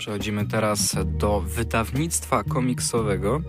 Przechodzimy teraz do wydawnictwa komiksowego.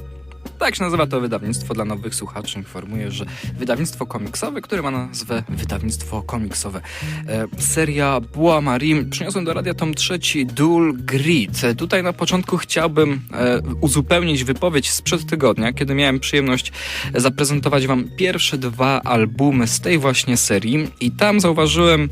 Tak się nazywa to wydawnictwo dla nowych słuchaczy. Informuję, że wydawnictwo komiksowe, które ma nazwę Wydawnictwo Komiksowe. E, seria Bois Marie. Przyniosłem do radia tom trzeci Dual Grid. E, tutaj na początku chciałbym e, uzupełnić wypowiedź sprzed tygodnia, kiedy miałem przyjemność zaprezentować wam pierwsze dwa albumy z tej właśnie serii i tam zauważyłem em,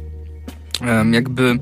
jakby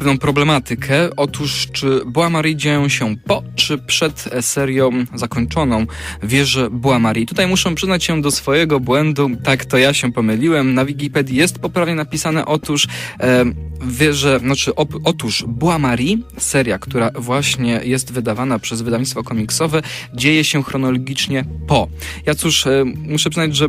pewną problematykę. Otóż, czy Bois Marie dzieją się po, czy przed e, serią zakończoną wieży Bois Marie? Tutaj muszę przyznać się do swojego błędu. Tak, to ja się pomyliłem. Na Wikipedii jest poprawnie napisane, otóż em, wieże, znaczy op, otóż Bois Marie, seria, która właśnie jest wydawana przez wydawnictwo komiksowe, dzieje się chronologicznie po. Ja cóż, e, muszę przyznać, że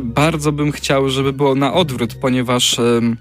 bardzo bym chciał, żeby było na odwrót, ponieważ em,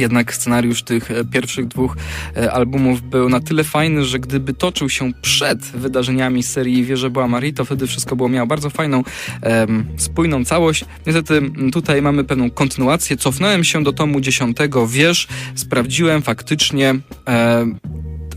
jednak scenariusz tych e, pierwszych dwóch e, albumów był na tyle fajny, że gdyby toczył się przed wydarzeniami serii Wieże była Marie, to wtedy wszystko było miało bardzo fajną, spójną całość. Niestety tutaj mamy pewną kontynuację. Cofnąłem się do tomu dziesiątego Wież, sprawdziłem faktycznie e,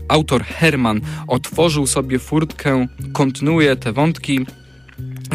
autor Herman otworzył sobie furtkę, kontynuuje te wątki.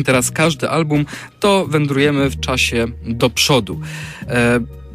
Teraz każdy album to wędrujemy w czasie do przodu.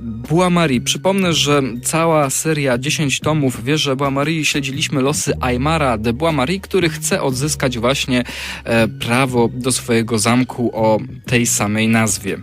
Bois Marie. Przypomnę, że cała seria 10 tomów wie, że Bois Marie śledziliśmy losy Aymara de Bois Marie, który chce odzyskać właśnie e, prawo do swojego zamku o tej samej nazwie.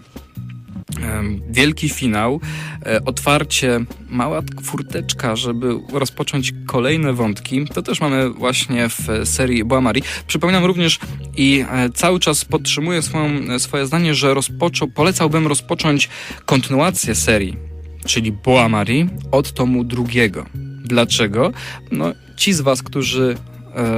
Wielki finał, e, otwarcie, mała furteczka, żeby rozpocząć kolejne wątki. To też mamy właśnie w serii Bois Marie. Przypominam również i e, cały czas podtrzymuję swoją, swoje zdanie, że rozpoczął, polecałbym rozpocząć kontynuację serii, czyli Bois Marie od tomu drugiego. Dlaczego? No, ci z was, którzy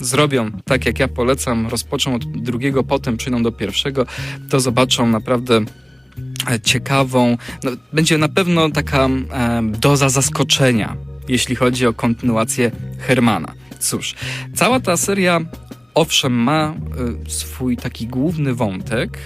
zrobią tak, jak ja polecam, rozpoczną od drugiego, potem przyjdą do pierwszego, to zobaczą naprawdę e, ciekawą, no, będzie na pewno taka doza zaskoczenia, jeśli chodzi o kontynuację Hermana. Cóż, cała ta seria owszem ma y, swój taki główny wątek,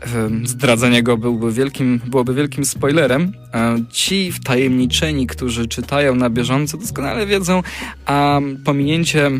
Em, Zdradzenie go byłby wielkim, byłoby wielkim spoilerem. E, Ci wtajemniczeni, którzy czytają na bieżąco, doskonale wiedzą, a pominięcie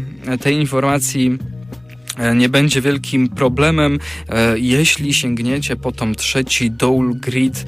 tej informacji e, nie będzie wielkim problemem, e, jeśli sięgniecie po tom trzeci Dole Grid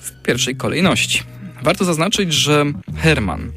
w pierwszej kolejności. Warto zaznaczyć, że Herman,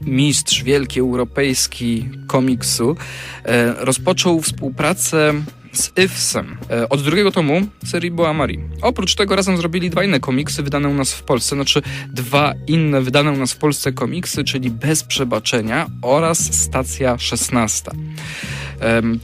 mistrz wielki europejski komiksu, e, rozpoczął współpracę z Ivsem e, od drugiego tomu serii Boa Marie. Oprócz tego razem zrobili dwa inne komiksy wydane u nas w Polsce, znaczy dwa inne wydane u nas w Polsce komiksy, czyli Bez Przebaczenia oraz Stacja 16.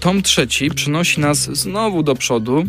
Tom trzeci przynosi nas znowu do przodu,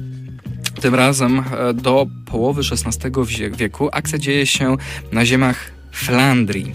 tym razem e, do połowy XVI wie- wieku. Akcja dzieje się na ziemiach Flandrii.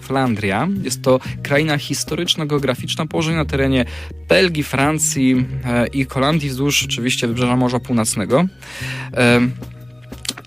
Flandria jest to kraina historyczno-geograficzna położona na terenie Belgii, Francji e, i Holandii wzdłuż oczywiście wybrzeża Morza Północnego.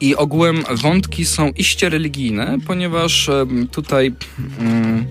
I ogółem wątki są iście religijne, ponieważ tutaj mm,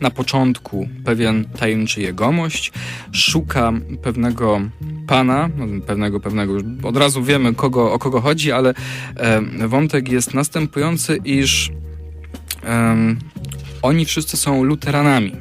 na początku pewien tajemniczy jegomość szuka pewnego pana, no, pewnego, pewnego, od razu wiemy kogo, o kogo chodzi, ale e, wątek jest następujący, iż em, oni wszyscy są luteranami.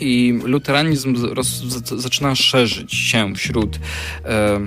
I luteranizm roz, zaczyna szerzyć się wśród e,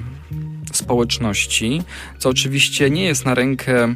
społeczności, co oczywiście nie jest na rękę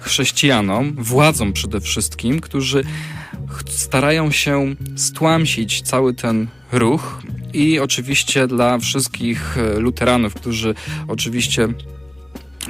chrześcijanom, władzom przede wszystkim, którzy starają się stłamsić cały ten ruch i oczywiście dla wszystkich e, luteranów, którzy oczywiście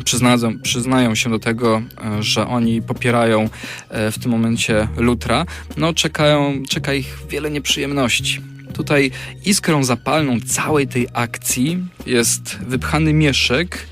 przyznają, przyznają się do tego, e, że oni popierają e, w tym momencie Lutra, no czekają, czeka ich wiele nieprzyjemności. Tutaj iskrą zapalną całej tej akcji jest wypchany mieszek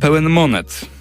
pełen monet.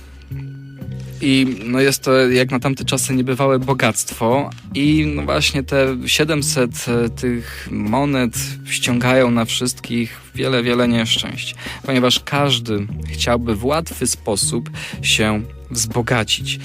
I no jest to jak na tamte czasy niebywałe bogactwo i no właśnie te 700 e, tych monet ściągają na wszystkich wiele, wiele nieszczęść, ponieważ każdy chciałby w łatwy sposób się wzbogacić.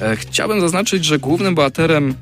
E, Chciałbym zaznaczyć, że głównym bohaterem,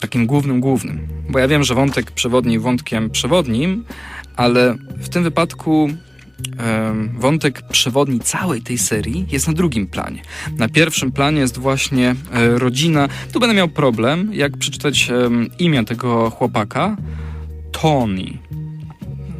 takim głównym, głównym, bo ja wiem, że wątek przewodni wątkiem przewodnim, ale w tym wypadku wątek przewodni całej tej serii jest na drugim planie. Na pierwszym planie jest właśnie e, rodzina. Tu będę miał problem, jak przeczytać imię tego chłopaka. Tony.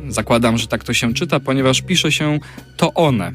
Zakładam, że tak to się czyta, ponieważ pisze się to one.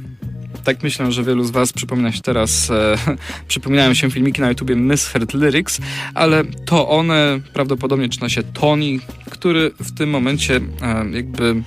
Tak myślę, że wielu z Was przypomina się teraz, e, przypominają się filmiki na YouTubie Misheard Lyrics, ale to one prawdopodobnie czyta się Tony, który w tym momencie e, jakby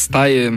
staje,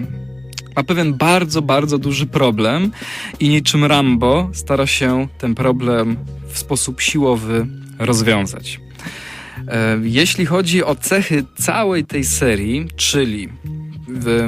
ma pewien bardzo, bardzo duży problem i niczym Rambo stara się ten problem w sposób siłowy rozwiązać. E, Jeśli chodzi o cechy całej tej serii, czyli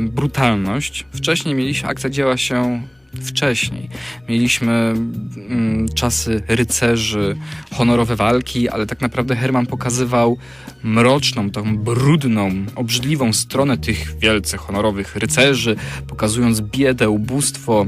brutalność, wcześniej mieliśmy, akcja działa się wcześniej. Mieliśmy mm, czasy rycerzy, honorowe walki, ale tak naprawdę Herman pokazywał mroczną, tą brudną, obrzydliwą stronę tych wielce honorowych rycerzy, pokazując biedę, ubóstwo,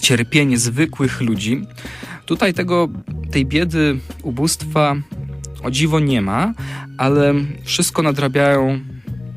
cierpienie zwykłych ludzi. Tutaj tego, tej biedy, ubóstwa o dziwo nie ma, ale wszystko nadrabiają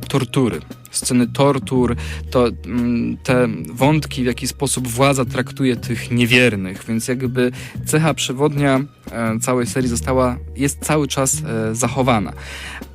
tortury. Sceny tortur, to mm, te wątki, w jaki sposób władza traktuje tych niewiernych, więc jakby cecha przewodnia e, całej serii została, jest cały czas e, zachowana.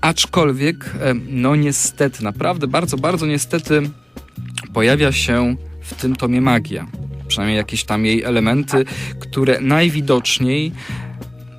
Aczkolwiek, e, no niestety, naprawdę bardzo, bardzo niestety pojawia się w tym tomie magia. Przynajmniej jakieś tam jej elementy, które najwidoczniej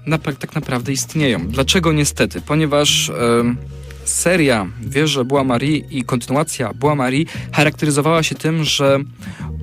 na, tak naprawdę istnieją. Dlaczego niestety? Ponieważ em, seria Wieże Była Marie i kontynuacja Była Marie charakteryzowała się tym, że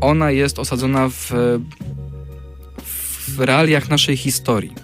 ona jest osadzona w, w realiach naszej historii.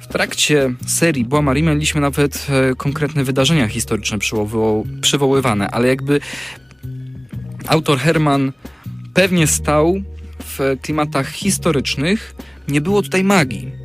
W trakcie serii Była Marie mieliśmy nawet e, konkretne wydarzenia historyczne przywoływane, ale jakby autor Herman pewnie stał w klimatach historycznych, nie było tutaj magii.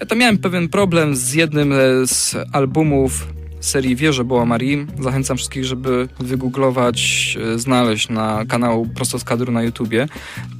Ja tam miałem pewien problem z jednym e, z albumów serii Wieże Boła Marii. Zachęcam wszystkich, żeby wygooglować, e, znaleźć na kanał Prosto z kadru na YouTubie.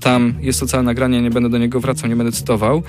Tam jest to całe nagranie, nie będę do niego wracał, nie będę cytował.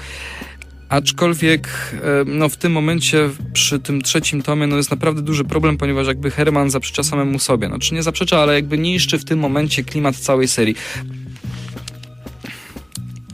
Aczkolwiek e, no, w tym momencie, przy tym trzecim tomie, no, jest naprawdę duży problem, ponieważ jakby Herman zaprzecza samemu sobie. No, czy nie zaprzecza, ale jakby niszczy w tym momencie klimat całej serii.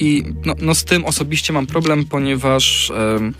I no, no z tym osobiście mam problem, ponieważ em,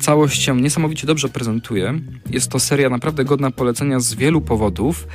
całość się niesamowicie dobrze prezentuje. Jest to seria naprawdę godna polecenia z wielu powodów,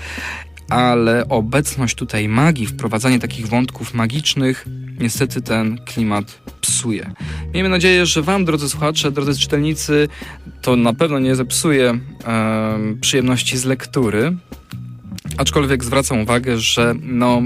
ale obecność tutaj magii, wprowadzanie takich wątków magicznych, niestety ten klimat psuje. Miejmy nadzieję, że Wam, drodzy słuchacze, drodzy czytelnicy, to na pewno nie zepsuje em, przyjemności z lektury. Aczkolwiek zwracam uwagę, że no,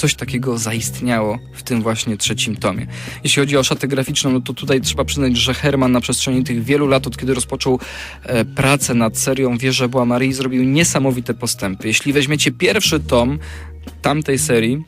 coś takiego zaistniało w tym właśnie trzecim tomie. Jeśli chodzi o szatę graficzną, no to tutaj trzeba przyznać, że Herman na przestrzeni tych wielu lat, od kiedy rozpoczął e, pracę nad serią Wieże Była Marii, zrobił niesamowite postępy. Jeśli weźmiecie pierwszy tom tamtej serii,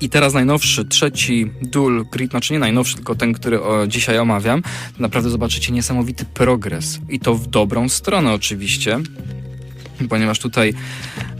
i teraz najnowszy, trzeci Duel Grid, znaczy nie najnowszy, tylko ten, który o, dzisiaj omawiam, naprawdę zobaczycie niesamowity progres. I to w dobrą stronę oczywiście, ponieważ tutaj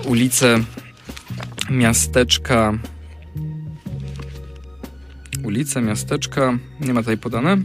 ulice miasteczka. Ulice miasteczka. Nie ma tutaj podane.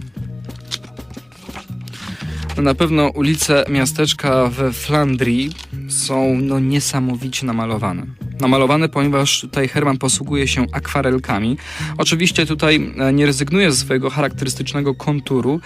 No na pewno ulice miasteczka we Flandrii są no niesamowicie namalowane. Namalowane, ponieważ tutaj Herman posługuje się akwarelkami. Oczywiście tutaj e, nie rezygnuje z swojego charakterystycznego konturu,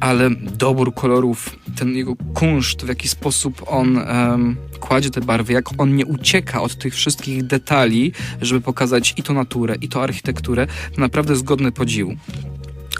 ale dobór kolorów, ten jego kunszt, w jaki sposób on em, kładzie te barwy, jak on nie ucieka od tych wszystkich detali, żeby pokazać i to naturę, i to architekturę, to naprawdę jest godny.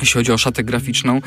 Jeśli chodzi o szatę graficzną,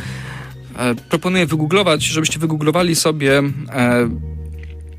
e, proponuję wygooglować, żebyście wygooglowali sobie e,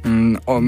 mm, o,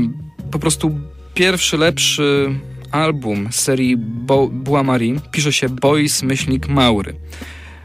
po prostu pierwszy lepszy album z serii Bo- Była Marie. Pisze się Boys myślnik Maury.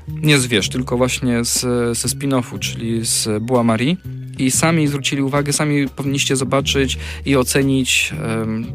Nie zwierz, tylko właśnie z, ze spin-offu, czyli z Była Marie. I sami zwrócili uwagę, sami powinniście zobaczyć i ocenić, em,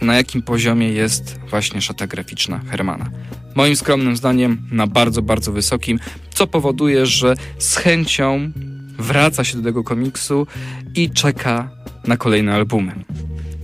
na jakim poziomie jest właśnie szata graficzna Hermana. Moim skromnym zdaniem na bardzo, bardzo wysokim, co powoduje, że z chęcią wraca się do tego komiksu i czeka na kolejne albumy,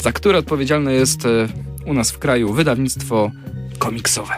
za które odpowiedzialne jest e, u nas w kraju wydawnictwo komiksowe.